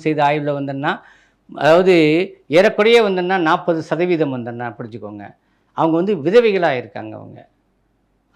செய்த ஆய்வில் வந்தோன்னா அதாவது ஏறக்குறைய வந்தோன்னா நாற்பது சதவீதம் வந்தோன்னா பிடிச்சிக்கோங்க அவங்க வந்து விதவைகளாக இருக்காங்க அவங்க.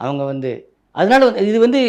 அவங்க வந்து அதனால வந்து இது வந்து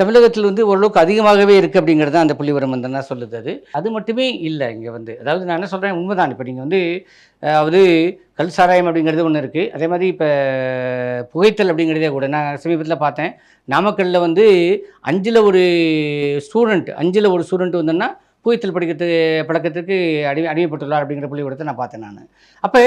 தமிழகத்தில் வந்து ஓரளவுக்கு அதிகமாகவே இருக்குது அப்படிங்கிறது தான் அந்த புள்ளிவரம் வந்தோன்னா சொல்லுது அது. அது மட்டுமே இல்லை இங்கே வந்து. அதாவது நான் என்ன சொல்கிறேன் உண்மைதான். இப்போ நீங்கள் வந்து அதாவது கல் சாராயம் அப்படிங்கிறது ஒன்று இருக்குது அதே மாதிரி இப்போ புகைத்தல் அப்படிங்கிறதே கூட நான் சமீபத்தில் பார்த்தேன். நாமக்கல்லில் வந்து அஞ்சில் ஒரு ஸ்டூடெண்ட் அஞ்சில் ஒரு ஸ்டூடெண்ட் வந்தோன்னா புகைத்தல் படிக்கிறது பழக்கத்துக்கு அடி அடிமைப்பட்டுள்ளார் அப்படிங்கிற புள்ளிவிடத்தை நான் பார்த்தேன் நான். அப்போ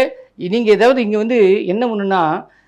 நீங்கள் ஏதாவது இங்கே வந்து என்ன ஒன்றுன்னா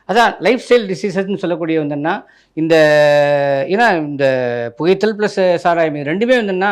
அதான் லைஃப் ஸ்டைல் டிசீசஸ்ன்னு சொல்லக்கூடிய வந்துன்னா இந்த ஏன்னா இந்த புகைத்தல் ப்ளஸ் சாராயம் இது ரெண்டுமே வந்துன்னா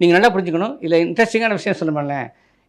நீங்கள் நல்லா புரிஞ்சுக்கணும். இதில் இன்ட்ரெஸ்டிங்கான விஷயம் சொல்ல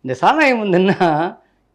இந்த சாராயம் வந்துன்னா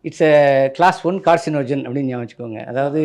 it's a class one carcinogen அப்படின்னு ஞாபகம் வச்சுக்கோங்க. அதாவது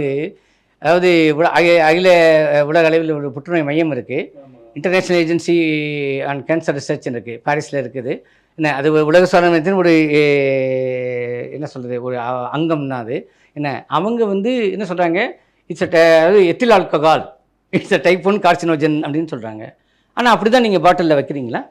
அதாவது அகில அகில உலக அளவில் ஒரு புற்றுநோய் மையம் இருக்குது international agency on cancer research இருக்குது பாரிஸில் இருக்குது. என்ன அது உலக சாதனத்தின் ஒரு என்ன சொல்கிறது ஒரு அ- அங்கம் தான் அது. என்ன அவங்க வந்து என்ன சொல்கிறாங்க இட்ஸ் அதாவது ethyl alcohol it's a type one carcinogen அப்படின்னு சொல்கிறாங்க ஆனால் அப்படி தான் நீங்கள் பாட்டிலில் வைக்கிறீங்களா?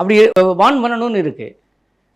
அப்படி வான் பண்ணணும்னு இருக்குது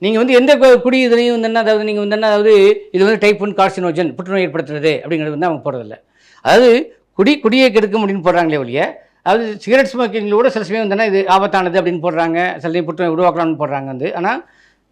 நீங்கள் வந்து எந்த குடி இதுலையும் வந்து என்ன அதாவது நீங்கள் வந்து என்ன அதாவது இது வந்து டைப் ஒன் கார்சினோஜன் புற்றுநோய் ஏற்படுத்துறது அப்படிங்கிறது வந்து அவங்க போடுறதில்ல. அதாவது குடி குடியை கெடுக்கும் அப்படின்னு போடுறாங்களே ஒழிய அதாவது சிகரெட் ஸ்மோக்கிங்கில் கூட சில சமயம் வந்தோன்னா இது ஆபத்தானது அப்படின்னு போடுறாங்க சில சமயம் புற்றுநோய் உருவாக்கலாம்னு போடுறாங்க வந்து. ஆனால்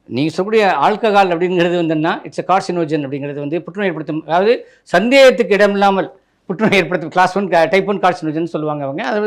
நீங்கள் சொல்லக்கூடிய ஆல்கஹால் அப்படிங்கிறது வந்துன்னா இட்ஸ் அ கார்சினோஜன் அப்படிங்கிறது வந்து புற்றுநோய் ஏற்படுத்தும் அதாவது சந்தேகத்துக்கு இடம் இல்லாமல் புற்றுநோய் ஏற்படுத்தும் class one type one carcinogen சொல்லுவாங்க அவங்க. அது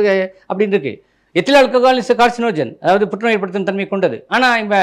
அப்படின்னு இருக்குது எத்தில் ஆல்கஹால் இஸ் கார்சினோஜன் அதாவது புற்றுநோய் ஏற்படுத்தும் தன்மை கொண்டது. ஆனால் இப்போ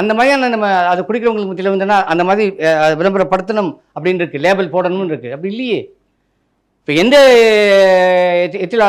அந்த மாதிரியான நம்ம அது குடிக்கிறவங்களுக்கு மத்தியில் வந்துன்னா அந்த மாதிரி அதை விளம்பரப்படுத்தணும் அப்படின்னு இருக்குது லேபிள் போடணும்னு இருக்குது அப்படி இல்லையே. இப்போ எந்த எத்தில்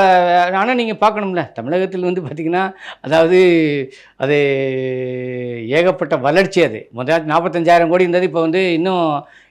ஆனால் நீங்கள் பார்க்கணும்ல. தமிழகத்தில் வந்து பார்த்திங்கன்னா அதாவது அது ஏகப்பட்ட வளர்ச்சி அது. முதல் நாற்பத்தஞ்சாயிரம் கோடி இருந்தது இப்போ வந்து இன்னும்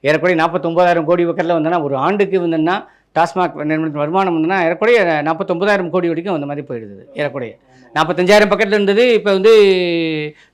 ஏறக்குறைய நாற்பத்தொம்போதாயிரம் கோடி பக்கத்தில் வந்தோன்னா ஒரு ஆண்டுக்கு வந்தோன்னா டாஸ்மாக் நிறுவனத்தின் வருமானம் வந்தோன்னா ஏறக்குறைய நாற்பத்தொம்பதாயிரம் கோடி வரைக்கும் அந்த மாதிரி போயிடுது ஏறக்குறைய. நாற்பத்தஞ்சாயிரம் பக்கத்தில் இருந்தது இப்போ வந்து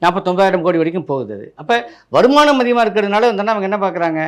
நாற்பத்தொம்பதாயிரம் கோடி வரைக்கும் போகுது அது. அப்போ வருமானம் அதிகமாக இருக்கிறதுனால வந்தோன்னா அவங்க என்ன பார்க்குறாங்க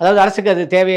அதாவது அரசுக்கு அது தேவையை